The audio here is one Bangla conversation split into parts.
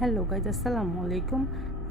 হ্যালো গাইজ আসসালামু আলাইকুম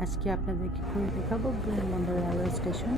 আজকে আপনাদেরকে ঘুরে দেখাবো বিমানবন্দর রেলওয়ে স্টেশন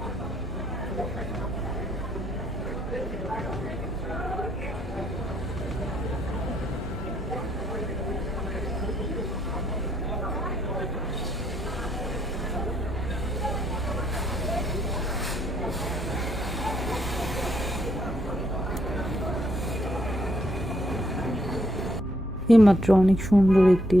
এইমাত্র অনেক সুন্দর একটি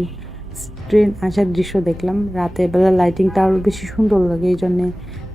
ট্রেন আসার দৃশ্য দেখলাম। রাতের বেলা লাইটিংটা আরও বেশি সুন্দর লাগে, এই জন্যে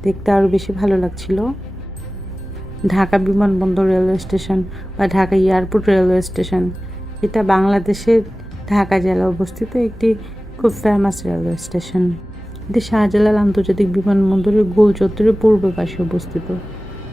দেখতে আরও বেশি ভালো লাগছিল। ঢাকা বিমানবন্দর রেলওয়ে স্টেশন বা ঢাকা এয়ারপোর্ট রেলওয়ে স্টেশন এটা বাংলাদেশের ঢাকা জেলায় অবস্থিত একটি খুব ফেমাস রেলওয়ে স্টেশন এটি শাহজালাল আন্তর্জাতিক বিমানবন্দরের গোল চত্বরের পূর্ব পাশে অবস্থিত।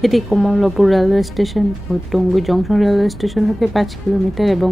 এটি কমলাপুর রেলওয়ে স্টেশন ও টঙ্গী জংশন রেলওয়ে স্টেশন হতে পাঁচ কিলোমিটার এবং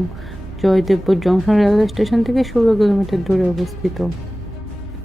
জয়দেবপুর জংশন রেলওয়ে স্টেশন থেকে ষোলো কিলোমিটার দূরে অবস্থিত।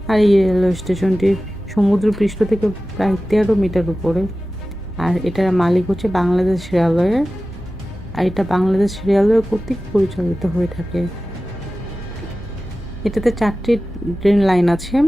আর এই রেলওয়ে স্টেশনটি সমুদ্র পৃষ্ঠ থেকে প্রায় তেরো মিটার উপরে। আর এটার মালিক হচ্ছে বাংলাদেশ রেলওয়ে। আর এটা বাংলাদেশ রেলওয়ে কর্তৃক পরিচালিত হয়ে থাকে। এটাতে চারটি ট্রেন লাইন আছে,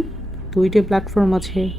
দুইটি প্ল্যাটফর্ম আছে।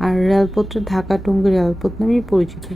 আর রেলপথটা ঢাকা টঙ্গী রেলপথ নামেই পরিচিত।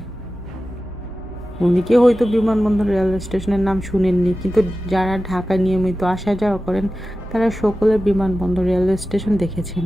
অনেকে হয়তো বিমানবন্দর রেলওয়ে স্টেশনের নাম শুনেননি, কিন্তু যারা ঢাকা নিয়মিত আসা যাওয়া করেন, তারা সকলে বিমানবন্দর রেলওয়ে স্টেশন দেখেছেন।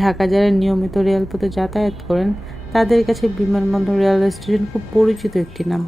ঢাকা যারা নিয়মিত রেলপথে যাতায়াত করেন, তাদের কাছে বিমানবন্দর রেলওয়ে স্টেশন খুব পরিচিত একটি নাম।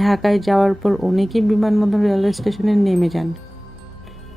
ঢাকায় যাওয়ার পর অনেকেই বিমানবন্দর রেলওয়ে স্টেশনে নেমে যান।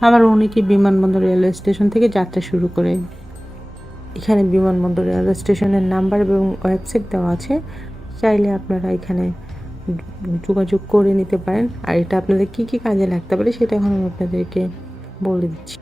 আবার অনেকেই বিমানবন্দর রেলওয়ে স্টেশন থেকে যাত্রা শুরু করে। এখানে বিমানবন্দর রেলওয়ে স্টেশনের নাম্বার এবং ওয়েবসাইট দেওয়া আছে, চাইলে আপনারা এখানে যোগাযোগ করে নিতে পারেন। আর এটা আপনাদের কী কী কাজে লাগতে পারে সেটা এখন আমি আপনাদেরকে বলে দিচ্ছি।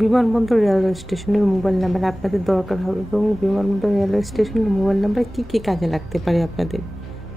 বিমানবন্দর রেলওয়ে স্টেশনের মোবাইল নাম্বার আপনাদের দরকার হবে এবং বিমানবন্দর রেলওয়ে স্টেশনের মোবাইল নাম্বার কী কী কাজে লাগতে পারে আপনাদের?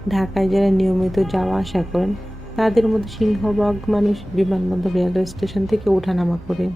ঢাকায় যারা নিয়মিত যাওয়া আসা করেন, তাদের মধ্যে সিংহভাগ মানুষ বিমানবন্দর রেলওয়ে স্টেশন থেকে ওঠানামা করে।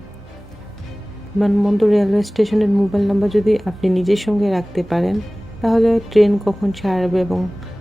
বিমানবন্দর রেলওয়ে স্টেশনের মোবাইল নাম্বার যদি আপনি নিজের সঙ্গে রাখতে পারেন, তাহলে ট্রেন কখন ছাড়বে এবং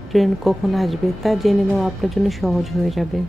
ট্রেন কখন আসবে তা জেনে নেওয়া আপনার জন্য সহজ হয়ে যাবে।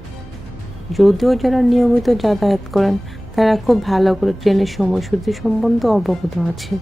যদিও যারা নিয়মিত যাতায়াত করেন, তারা খুব ভালো করে ট্রেনের সময়সূচি সম্বন্ধে অবগত আছে।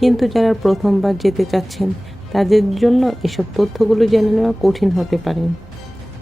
কিন্তু যারা প্রথমবার যেতে চাচ্ছেন, তাদের জন্য এসব তথ্যগুলো জেনে নেওয়া কঠিন হতে পারে।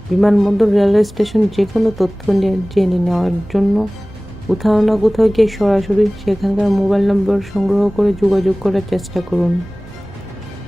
বিমানবন্দর, রেলওয়ে স্টেশন যে কোনো তথ্য জেনে নেওয়ার জন্য কোথাও না কোথাও গিয়ে সরাসরি সেখানকার মোবাইল নম্বর সংগ্রহ করে যোগাযোগ করার চেষ্টা করুন।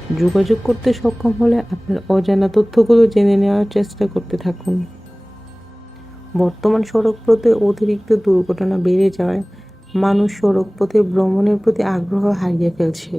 যোগাযোগ করতে সক্ষম হলে আপনার অজানা তথ্যগুলো জেনে নেওয়ার চেষ্টা করতে থাকুন। বর্তমান সড়ক পথে অতিরিক্ত দুর্ঘটনা বেড়ে যাওয়ায় মানুষ সড়ক পথে ভ্রমণের প্রতি আগ্রহ হারিয়ে ফেলছে।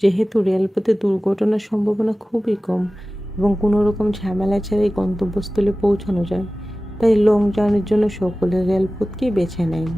যেহেতু রেলপথে দুর্ঘটনার সম্ভাবনা খুবই কম এবং কোনো রকম ঝামেলা ছাড়াই গন্তব্যস্থলে পৌঁছানো যায়, তাই লং জার্নির জন্য সকলে রেলপথকেই বেছে নেয়।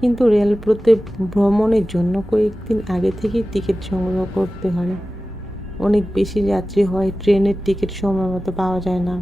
কিন্তু রেলপথে ভ্রমণের জন্য কয়েকদিন আগে থেকেই টিকিট সংগ্রহ করতে হয়। অনেক বেশি যাত্রী হয়, ট্রেনের টিকিট সময় মতো পাওয়া যায় না।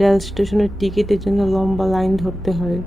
রেল স্টেশনের টিকিটের জন্য লম্বা লাইন ধরতে হয়।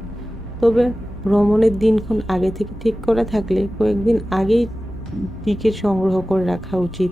তবে ভ্রমণের দিনক্ষণ আগে থেকে ঠিক করা থাকলে কয়েকদিন আগেই টিকিট সংগ্রহ করে রাখা উচিত।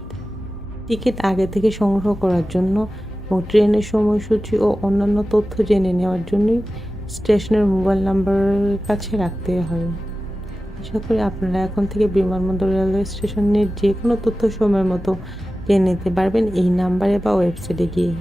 টিকিট আগে থেকে সংগ্রহ করার জন্য এবং ট্রেনের সময়সূচি ও অন্যান্য তথ্য জেনে নেওয়ার জন্যই স্টেশনের মোবাইল নাম্বারের কাছে রাখতে হয়। আশা করি আপনারা এখন থেকে বিমানবন্দর রেলওয়ে স্টেশনের যে কোনো তথ্য সময় মতো জেনে নিতে পারবেন এই নাম্বারে বা ওয়েবসাইটে গিয়ে।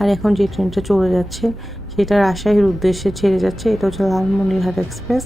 আর এখন যে ট্রেনটা চলে যাচ্ছে সেটা রাজশাহীর উদ্দেশ্যে ছেড়ে যাচ্ছে, এটা হচ্ছে লালমনিরহাট এক্সপ্রেস।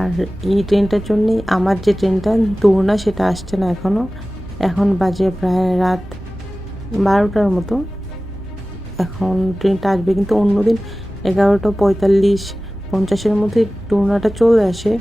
আর এই ট্রেনটার জন্যেই আমার যে ট্রেনটা দূর না সেটা আসছে না এখনও এখন বাজে প্রায় রাত বারোটার মতো। এখন ট্রেনটা আসবে কিন্তু অন্যদিন এগারোটা পঁয়তাল্লিশ পঞ্চাশের মধ্যে টুর্নাটা চলে আসে,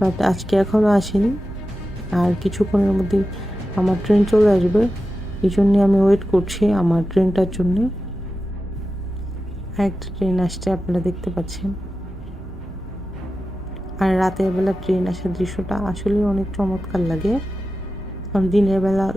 বাট আজকে এখনও আসেনি। আর কিছুক্ষণের মধ্যেই আমার ট্রেন চলে আসবে। এই জন্যে আমি ওয়েট করছি আমার ট্রেনটার জন্যে। একটা ট্রেন আসছে, আপনারা দেখতে পাচ্ছেন। আর রাতের বেলা ট্রেন আসার দৃশ্যটা আসলেই অনেক চমৎকার লাগে। কারণ দিনের বেলা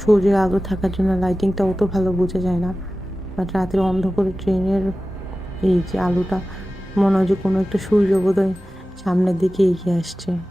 সূর্যের আলো থাকার জন্য লাইটিংটা অত ভালো বোঝা যায় না। বাট রাতের অন্ধকারে ট্রেনের এই যে আলোটা, মনে হয় যে কোনো একটা সূর্য বোধহয় সামনের দিকে এগিয়ে আসছে।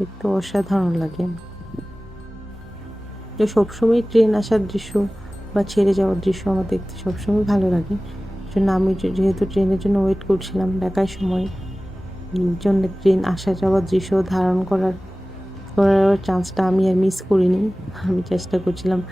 একটু অসাধারণ লাগে। তো সবসময় ট্রেন আসার দৃশ্য বা ছেড়ে যাওয়ার দৃশ্য আমার দেখতে সবসময় ভালো লাগে। জন্য আমি যেহেতু ট্রেনের জন্য ওয়েট করছিলাম দেখার সময় জন্য ট্রেন আসা যাওয়ার দৃশ্য ধারণ করার করার চান্সটা আমি আর মিস করিনি। আমি চেষ্টা করছিলাম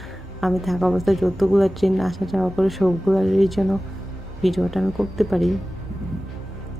আমি থাকা অবস্থায় যতগুলো ট্রেন আসা যাওয়া করে সবগুলোরই যেন ভিডিওটা আমি করতে পারি।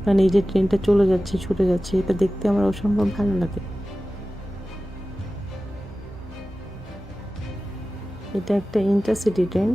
কারণ এই যে ট্রেনটা চলে যাচ্ছে, ছুটে যাচ্ছে, এটা দেখতে আমার অসম্ভব ভালো লাগে। এটা একটা ইন্টারসিটি ট্রেন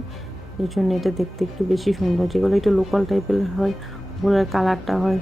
এই জন্য এটা দেখতে একটু বেশি সুন্দর। যেগুলো একটু লোকাল টাইপের হয়, ওগুলোর কালারটা হয়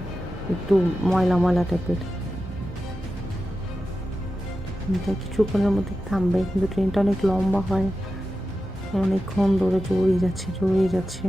একটু ময়লা ময়লা টাইপের এটা কিছুক্ষণের মধ্যে থামবে, কিন্তু ট্রেনটা অনেক লম্বা হয়। অনেকক্ষণ ধরে চড়িয়ে যাচ্ছে চড়িয়ে যাচ্ছে।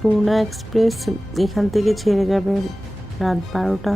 পূর্ণা এক্সপ্রেস এখান থেকে ছেড়ে যাবে রাত বারোটা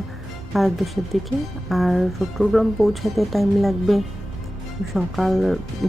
সাড়ে দশের দিকে। আর চট্টগ্রাম পৌঁছাতে টাইম লাগবে সকাল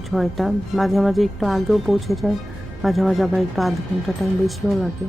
ছয়টা, মাঝে মাঝে একটু আগেও পৌঁছে যায়, মাঝে মাঝে আবার একটু আধ ঘণ্টা টাইম বেশিও লাগে।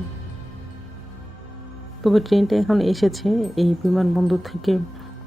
তবে ট্রেনটা এখন এসেছে, এই বিমানবন্দর থেকে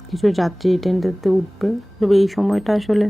কিছু যাত্রী ট্রেনটাতে উঠবে। তবে এই সময়টা আসলে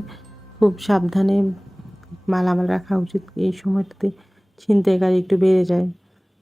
খুব সাবধানে মালামাল রাখা উচিত। এই সময়টাতে ছিনতাইকারী একটু বেড়ে যায়,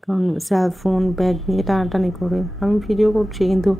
কারণ সেলফোন ব্যাগ নিয়ে টানাটানি করে। আমি ভিডিও করছি, কিন্তু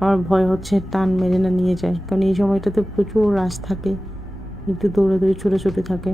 আমার ভয় হচ্ছে টান মেরে না নিয়ে যায়। কারণ এই সময়টাতে প্রচুর রাশ থাকে। একটু দৌড়ে দৌড়ে ছুটে ছুটে থাকে।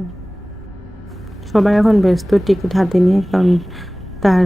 সবাই এখন ব্যস্ত টিকিট হাতে নিয়ে, কারণ তার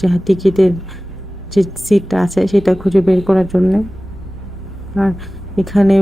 যে টিকিটের যে সিটটা আছে সেটা খুঁজে বের করার জন্যে। আর এখানে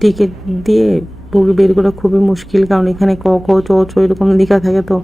টিকিট দিয়ে বগি বের করা খুবই মুশকিল, কারণ এখানে ক ক, চ চ এরকম লেখা থাকে তো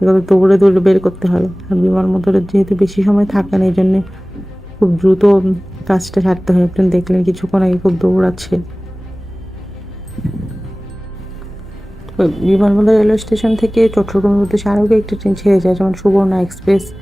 এগুলো দৌড়ে দৌড়ে বের করতে হয়। আর বিমানবন্দরে যেহেতু বেশি সময় থাকে না, এই জন্যে খুব দ্রুত কাজটা সারতে হয়। আপনি দেখলেন কিছুক্ষণ আগে খুব দৌড়াচ্ছে। বিমানবন্দর রেলওয়ে স্টেশন থেকে চট্টগ্রামের উদ্দেশ্যে আরও একটি ট্রেন ছেড়ে যায়, যেমন সুবর্ণা এক্সপ্রেস।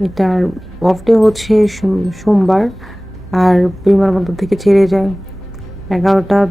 এটার অফ ডে হচ্ছে সোম- সোমবার, আর বিমানবন্দর থেকে ছেড়ে যায় এগারোটা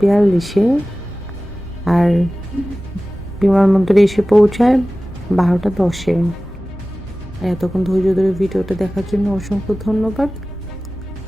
বিয়াল্লিশে। আর বিমানবন্দরে এসে পৌঁছায় বারোটা দশে। এতক্ষণ ধৈর্য ধরে ভিডিওটা দেখার জন্য অসংখ্য ধন্যবাদ।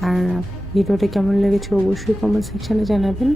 আর ভিডিওটা কেমন লেগেছে অবশ্যই কমেন্ট সেকশানে জানাবেন।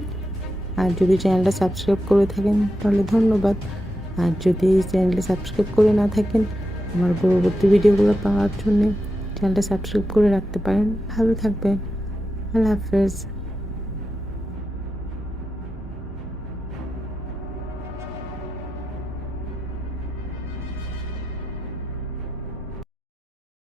আর যদি চ্যানেলটা সাবস্ক্রাইব করে থাকেন, তাহলে ধন্যবাদ। আর যদি চ্যানেলটা সাবস্ক্রাইব করে না থাকেন, আমার পরবর্তী ভিডিওগুলো পাওয়ার জন্যে চ্যানেলটা সাবস্ক্রাইব করে রাখতে পারেন। ভালো থাকবেন। আল্লাহ হাফেজ।